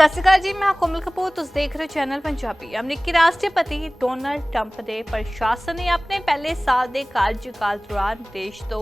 ਸਤਿ ਸ਼੍ਰੀ ਅਕਾਲ ਜੀ, ਮੈਂ ਕੋਮਲ ਕਪੂਰ, ਤੁਸੀਂ ਦੇਖ ਰਹੇ ਹੋ ਚੈਨਲ ਪੰਜਾਬੀ। ਅਮਰੀਕੀ ਰਾਸ਼ਟਰਪਤੀ ਡੋਨਲਡ ਟਰੰਪ ਦੇ ਪ੍ਰਸ਼ਾਸਨ ਨੇ ਆਪਣੇ ਪਹਿਲੇ ਸਾਲ ਦੇ ਕਾਰਜਕਾਲ ਦੌਰਾਨ ਦੇਸ਼ ਤੋਂ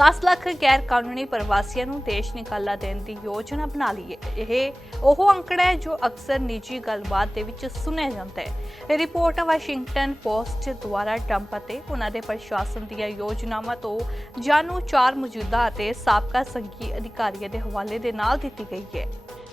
10 ਲੱਖ ਗੈਰ ਕਾਨੂੰਨੀ ਪ੍ਰਵਾਸੀਆਂ ਨੂੰ ਦੇਸ਼ ਨਿਕਾਲਾ ਦੇਣ ਦੀ ਯੋਜਨਾ ਬਣਾ ਲਈ ਹੈ। ਇਹ ਉਹ ਅੰਕੜਾ ਹੈ ਜੋ ਅਕਸਰ ਨਿੱਜੀ ਗੱਲਬਾਤ ਦੇ ਵਿੱਚ ਸੁਣਿਆ ਜਾਂਦਾ ਹੈ। ਇਹ ਰਿਪੋਰਟ ਵਾਸ਼ਿੰਗਟਨ ਪੋਸਟ ਦੁਆਰਾ ਟਰੰਪ ਅਤੇ ਉਹਨਾਂ ਦੇ ਪ੍ਰਸ਼ਾਸਨ ਦੀਆਂ ਯੋਜਨਾਵਾਂ ਤੋਂ ਜਾਣੂ ਚਾਰ ਮੌਜੂਦਾ ਅਤੇ ਸਾਬਕਾ ਸੰਘੀ ਅਧਿਕਾਰੀਆਂ ਦੇ ਹਵਾਲੇ ਦੇ ਨਾਲ ਦਿੱਤੀ ਗਈ ਹੈ।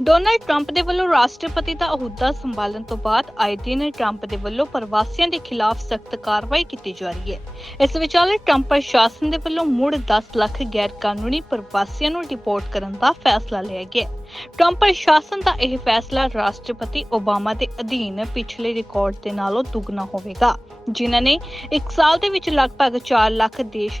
ਡੋਨਲਡ ਟਰੰਪ ਦੇ ਵੱਲੋਂ ਰਾਸ਼ਟਰਪਤੀ ਦਾ ਅਹੁਦਾ ਸੰਭਾਲਣ ਤੋਂ ਬਾਅਦ ਆਏ ਦਿਨ ਟਰੰਪ ਦੇ ਵੱਲੋਂ ਪ੍ਰਵਾਸੀਆਂ ਦੇ ਖਿਲਾਫ ਸਖਤ ਕਾਰਵਾਈ ਕੀਤੀ ਜਾ ਰਹੀ ਹੈ ਇਸ ਵਿਚਾਲੇ ਟਰੰਪ ਪ੍ਰਸ਼ਾਸਨ ਦੇ ਵੱਲੋਂ ਮੁੜ 10 ਲੱਖ ਗੈਰ ਕਾਨੂੰਨੀ ਪ੍ਰਵਾਸੀਆਂ ਨੂੰ ਡਿਪੋਰਟ ਕਰਨ ਦਾ ਫੈਸਲਾ ਲਿਆ ਗਿਆ ਹੈ। ਟਰੰਪ ਪ੍ਰਸ਼ਾਸਨ ਦਾ ਇਹ ਫੈਸਲਾ ਰਾਸ਼ਟਰਪਤੀ ਓਬਾਮਾ ਦੇ ਅਧੀਨ ਪਿਛਲੇ ਰਿਕਾਰਡ ਦੇ ਨਾਲੋਂ ਦੁੱਗਣਾ ਹੋਵੇਗਾ, ਜਿਨ੍ਹਾਂ ਨੇ ਇੱਕ ਸਾਲ ਦੇ ਵਿੱਚ ਲਗਭਗ 4 ਲੱਖ ਦੇਸ਼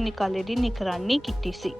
ਨਿਕਾਲੇ ਦੀ ਨਿਗਰਾਨੀ ਕੀਤੀ ਸੀ।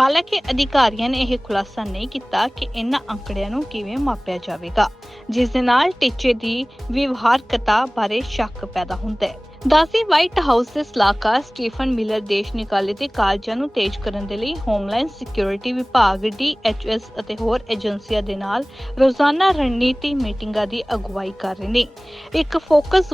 ਹਾਲਾਂਕਿ ਅਧਿਕਾਰੀਆਂ ਨੇ ਇਹ ਖੁਲਾਸਾ ਨਹੀਂ ਕੀਤਾ ਕਿ ਇਹਨਾਂ ਅੰਕੜਿਆਂ ਨੂੰ ਕਿਵੇਂ ਮਾਪਿਆ ਜਾਵੇਗਾ, ਜਿਸ ਦੇ ਨਾਲ ਟੀਚੇ ਦੀ ਵਿਵਹਾਰਕਤਾ ਬਾਰੇ ਸ਼ੱਕ ਪੈਦਾ ਹੁੰਦਾ ਹੈ। ਦਾਸੀ ਵਾਈਟ ਹਾਊਸ ਦੇ ਸਲਾਹਕਾਰ ਸਟੀਫਨ ਮਿਲਰ ਦੇਸ਼ ਨਿਕਾਲੇ ਦੇ ਕਾਰਜਾਂ ਨੂੰ ਤੇਜ਼ ਕਰਨ ਦੇ ਲਈ ਹੋਮਲੈਂਡ ਸਿਕਿਉਰਿਟੀ ਵਿਭਾਗ DHS ਅਤੇ ਹੋਰ ਏਜੰਸੀਆਂ ਦੇ ਨਾਲ ਰੋਜ਼ਾਨਾ ਰਣਨੀਤੀ ਮੀਟਿੰਗਾਂ ਦੀ ਅਗਵਾਈ ਕਰ ਰਹੇ ਨੇ। ਇੱਕ ਫੋਕਸ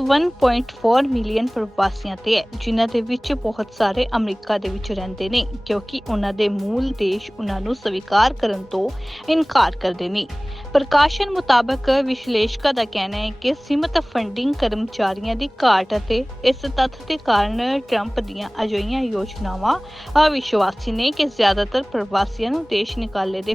1.4 ਮਿਲੀਅਨ ਪ੍ਰਵਾਸੀਆਂ ਤੇ ਹੈ, ਜਿਨ੍ਹਾਂ ਦੇ ਵਿੱਚ ਬਹੁਤ ਸਾਰੇ ਅਮਰੀਕਾ ਦੇ ਵਿੱਚ ਰਹਿੰਦੇ ਨੇ, ਕਿਉਂਕਿ ਉਹਨਾਂ ਦੇ ਮੂਲ ਦੇਸ਼ ਉਹਨਾਂ ਨੂੰ ਸਵੀਕਾਰ ਕਰਨ ਤੋਂ ਇਨਕਾਰ ਕਰਦੇ ਨੇ। ਪ੍ਰਕਾਸ਼ਨ ਮੁਤਾਬਕ ਵਿਸ਼ਲੇਸ਼ਕਾਂ ਦਾ ਕਹਿਣਾ ਹੈ ਕਿ ਸੀਮਤ ਫੰਡਿੰਗ ਕਰਮਚਾਰੀਆਂ ਦੀ ਘਾਟ ਅਤੇ ਇਸ ਤੱਥ ਦੇ ਕਾਰਨ ਟਰੰਪ ਦੀਆਂ ਅਜਿਹੀਆਂ ਯੋਜਨਾਵਾਂ ਅਵਿਸ਼ਵਾਸੀ ਨੇ ਕਿ ਜ਼ਿਆਦਾਤਰ ਪ੍ਰਵਾਸੀਆਂ ਨੂੰ ਦੇਸ਼ ਨਿਕਾਲੇ ਦੇ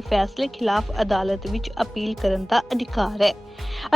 ਫੈਸਲੇ ਖਿਲਾਫ ਅਦਾਲਤ ਵਿੱਚ ਅਪੀਲ ਕਰਨ ਦਾ ਅਧਿਕਾਰ ਹੈ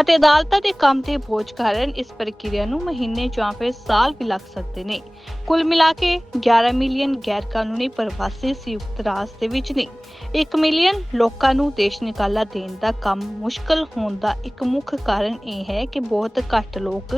ਅਤੇ ਅਦਾਲਤਾਂ ਦੇ ਕੰਮ ਦੇ ਬੋਝ ਕਾਰਨ ਇਸ ਪ੍ਰਕਿਰਿਆ ਨੂੰ ਮਹੀਨੇ ਜਾਂ ਫਿਰ ਸਾਲ ਵੀ ਲੱਗ ਸਕਦੇ ਨੇ। ਕੁੱਲ ਮਿਲਾ ਕੇ 11 ਮਿਲੀਅਨ ਗੈਰ ਕਾਨੂੰਨੀ ਪ੍ਰਵਾਸੀ ਸੰਯੁਕਤ ਰਾਜ ਦੇ ਵਿੱਚ ਨੇ। 1 ਮਿਲੀਅਨ ਲੋਕਾਂ ਨੂੰ ਦੇਸ਼ ਨਿਕਾਲਾ ਦੇਣ ਦਾ ਕੰਮ ਮੁਸ਼ਕਲ ਹੋਣ ਦਾ ਇੱਕ ਮੁੱਖ ਕਾਰਨ ਇਹ ਹੈ ਕਿ ਬਹੁਤ ਘੱਟ ਲੋਕ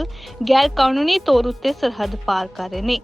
ਗੈਰ ਕਾਨੂੰਨੀ ਤੌਰ ਉੱਤੇ ਸਰਹੱਦ ਪਾਰ ਕਰ ਰਹੇ ਨੇ।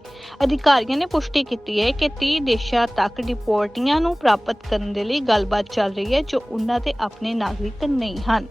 ਅਧਿਕਾਰੀਆਂ ਨੇ ਪੁਸ਼ਟੀ ਕੀਤੀ ਹੈ ਕਿ 30 ਦੇਸ਼ਾਂ ਤੱਕ ਡਿਪੋਰਟੀਆਂ ਨੂੰ ਪ੍ਰਾਪਤ ਕਰਨ ਦੇ ਲਈ ਗੱਲਬਾਤ ਚੱਲ ਰਹੀ ਹੈ, ਜੋ ਉਹਨਾਂ ਦੇ ਆਪਣੇ ਨਾਗਰਿਕ ਨਹੀਂ ਹਨ।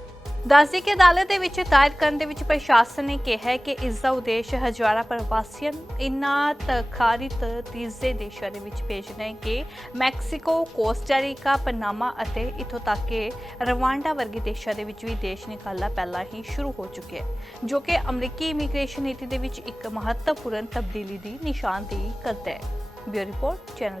ਦੱਸਦੀ ਕਿ ਅਦਾਲਤ ਦੇ ਵਿੱਚ ਦਾਇਰ ਕਰਨ ਦੇ ਵਿੱਚ ਪ੍ਰਸ਼ਾਸਨ ਨੇ ਕਿਹਾ ਕਿ ਇਸ ਦਾ ਉਦੇਸ਼ ਹਜ਼ਾਰਾਂ ਪ੍ਰਵਾਸੀਆਂ ਨੂੰ ਇਨ੍ਹਾਂ ਤਖਾਰਿਤ ਤੀਸਰੇ ਦੇਸ਼ਾਂ ਦੇ ਵਿੱਚ ਭੇਜਣਾ ਹੈ ਕਿ ਮੈਕਸੀਕੋ ਕੋਸਟਾਰੀਕਾ ਪਨਾਮਾ ਅਤੇ ਇਥੋਂ ਤੱਕ ਕਿ ਰਵਾਂਡਾ ਵਰਗੇ ਦੇਸ਼ਾਂ ਦੇ ਵਿੱਚ ਵੀ ਦੇਸ਼ ਨਿਕਾਲਾ ਪਹਿਲਾਂ ਹੀ ਸ਼ੁਰੂ ਹੋ ਚੁੱਕਿਆ ਹੈ, ਜੋ ਕਿ ਅਮਰੀਕੀ ਇਮੀਗ੍ਰੇਸ਼ਨ ਨੀਤੀ ਦੇ ਵਿੱਚ ਇੱਕ ਮਹੱਤਵਪੂਰਨ ਤਬਦੀਲੀ ਦੀ ਨਿਸ਼ਾਨਦੇਹੀ ਕਰਦਾ ਹੈ। Bureau report, channel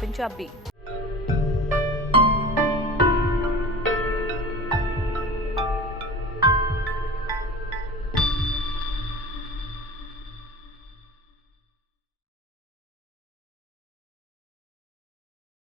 Punjabi.